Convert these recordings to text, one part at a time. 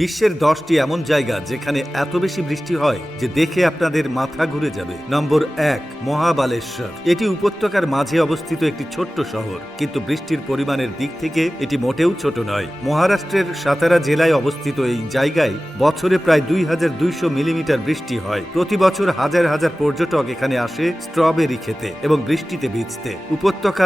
বিশ্বের দশটি এমন জায়গা যেখানে এত বেশি বৃষ্টি হয় যে দেখে আপনাদের মাথা ঘুরে যাবে। নম্বর এক, মহাবালেশ্বর। এটি উপত্যকার মাঝে অবস্থিত একটি ছোট্ট শহর, কিন্তু বৃষ্টির পরিমাণের দিক থেকে এটি মোটেও ছোট নয়। মহারাষ্ট্রের সাতারা জেলায় অবস্থিত এই জায়গায় বছরে প্রায় দুই হাজার দুইশো মিলিমিটার বৃষ্টি হয়। প্রতি বছর হাজার হাজার পর্যটক এখানে আসে স্ট্রবেরি খেতে এবং বৃষ্টিতে ভিজতে। উপত্যকা,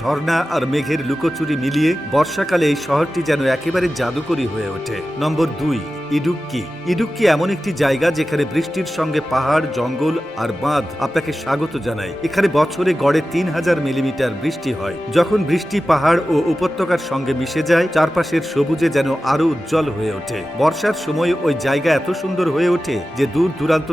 ঝর্ণা আর মেঘের লুকোচুরি মিলিয়ে বর্ষাকালে এই শহরটি যেন একেবারে জাদুকরী হয়ে ওঠে। নম্বর দুই ইডুক্কি। ইডুক্কি এমন একটি জায়গা যেখানে বৃষ্টির সঙ্গে পাহাড়, জঙ্গল আর বাঁধ আপনাকে স্বাগত জানায়। এখানে বছরে গড়ে তিন হাজার মিলিমিটার বৃষ্টি হয়। যখন বৃষ্টি পাহাড় ও উপত্যকার সঙ্গে মিশে যায়, চারপাশের সবুজে যেন আরও উজ্জ্বল হয়ে ওঠে। বর্ষার সময় ওই জায়গা এত সুন্দর হয়ে ওঠে যে দূর দূরান্ত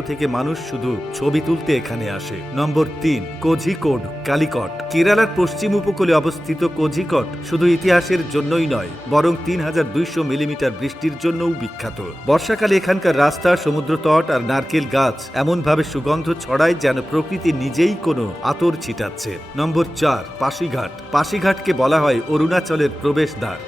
থেকে মানুষ শুধু ছবি তুলতে এখানে আসে। নম্বর তিন, কোঝিকোড, কালিকট। কেরালার পশ্চিম উপকূলে অবস্থিত কোঝিকট শুধু ইতিহাসের জন্যই নয়, বরং তিন হাজার দুইশো মিলিমিটার বৃষ্টির জন্যও বিখ্যাত। বর্ষাকালে এখানকার রাস্তা সমুদ্র তট আর নারকেল গাছ এমনভাবে সুগন্ধ ছড়ায় যেন প্রকৃতি নিজেই কোনো আতর ছিটাচ্ছে। নম্বর চার, পাশিঘাট। পাশিঘাটকে বলা হয় অরুণাচলের প্রবেশদ্বার।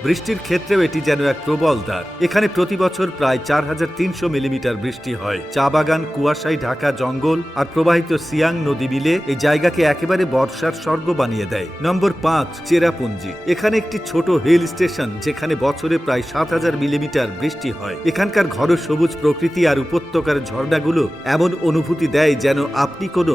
বৃষ্টির ক্ষেত্রেও এটি যেন এক প্রবল দ্বার। এখানে প্রতি বছর প্রায় চার হাজার তিনশো মিলিমিটার বৃষ্টি হয়। চা বাগান, কুয়াশায় ঢাকা জঙ্গল আর প্রবাহিত সিয়াং নদী মিলে এই জায়গাকে একেবারে বর্ষার স্বর্গ বানিয়ে দেয়। নম্বর পাঁচ, চেরাপুঞ্জি। এখানে একটি ছোট হিল স্টেশন যেখানে বছরে প্রায় সাত হাজার মিলিমিটার বৃষ্টি হয়। এখানকার ঘর সবুজ প্রকৃতি আর উপত্যকার ঝর্ণাগুলো এমন অনুভূতি দেয় যেন আপনি কোনো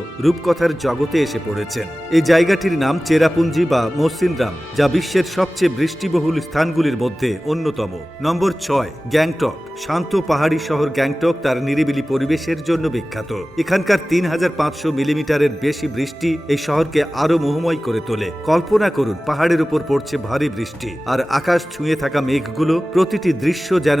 রূপকথার জগতে এসে পড়েছেন। এই জায়গাটির নাম চেরাপুঞ্জি বা মসিনরাম যা বিশ্বের সবচেয়ে বৃষ্টিবহুল স্থানগুলির মধ্যে অন্যতম। নম্বর ছয়, গ্যাংটক। শান্ত পাহাড়ি শহর গ্যাংটক তার নিরিবিলি পরিবেশের জন্য বিখ্যাত। এখানকার তিন হাজার পাঁচশো মিলিমিটারের বেশি বৃষ্টি এই শহরকে আরও মোহময় করে তোলে। কল্পনা করুন, পাহাড়ের উপর পড়ছে ভারী বৃষ্টি, আর আকাশ ছুঁয়ে থাকা মেঘগুলো প্রতিটি দৃশ্য যেন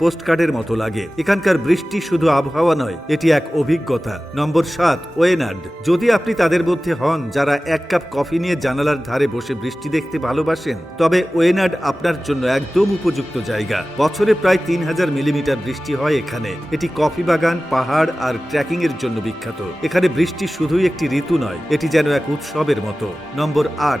পোস্টকার্ডের মতো লাগে। এখানকার বৃষ্টি শুধু আবহাওয়া নয়, এটি এক অভিজ্ঞতা। নম্বর সাত, ওয়েনার্ড। যদি আপনি তাদের মধ্যে হন যারা এক কাপ কফি নিয়ে জানালার ধারে বসে বৃষ্টি দেখতে ভালোবাসেন, তবে ওয়েনার্ড আপনার জন্য একদম উপযুক্ত জায়গা। বছরে প্রায় তিন হাজার মিলিমিটার বৃষ্টি হয় এখানে। এটি কফি বাগান, পাহাড় আর ট্রেকিং এর জন্য বিখ্যাত। এখানে বৃষ্টি শুধুই একটি ঋতু নয়, এটি যেন এক উৎসবের মতো। নম্বর আট,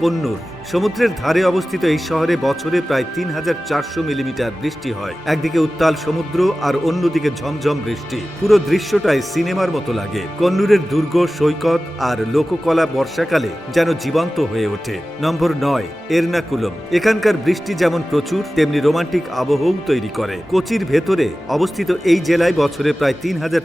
কন্নুর। সমুদ্রের ধারে অবস্থিত এই শহরে বছরে প্রায় তিন হাজার চারশো মিলিমিটার বৃষ্টি হয়। একদিকে উত্তাল সমুদ্র আর অন্যদিকে ঝমঝম বৃষ্টি। পুরো দৃশ্যটাই সিনেমার মতো লাগে। কন্নুরের দুর্গ, সৈকত আর লোককলা বর্ষাকালে যেন জীবন্ত হয়ে ওঠে। নম্বর নয়, এরনাকুলম। এখানকার বৃষ্টি যেমন প্রচুর, তেমনি রোমান্টিক আবহও তৈরি করে। কোচির ভেতরে অবস্থিত এই জেলায় বছরে প্রায় তিন হাজার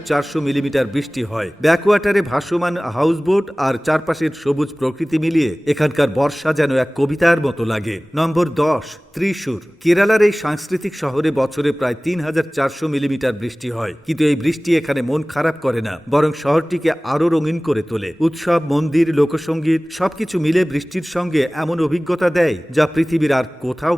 চারশো মিলিমিটার বৃষ্টি হয়। ব্যাকওয়াটারে ভাসমান হাউসবোট আর চারপাশের সবুজ প্রকৃতি মিলিয়ে এখানকার বর্ষা যেন এক কবিতার মতো লাগে। নম্বর দশ, ত্রিশুর। কেরালার এই সাংস্কৃতিক শহরে বছরে প্রায় তিন হাজার চারশো মিলিমিটার বৃষ্টি হয়। কিন্তু এই বৃষ্টি এখানে মন খারাপ করে না, বরং শহরটিকে আরও রঙিন করে তোলে। উৎসব, মন্দির লোকসঙ্গীত সবকিছু মিলে বৃষ্টির সঙ্গে এমন অভিজ্ঞতা দেয় যা পৃথিবীর আর কোথাও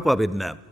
পাবেন না।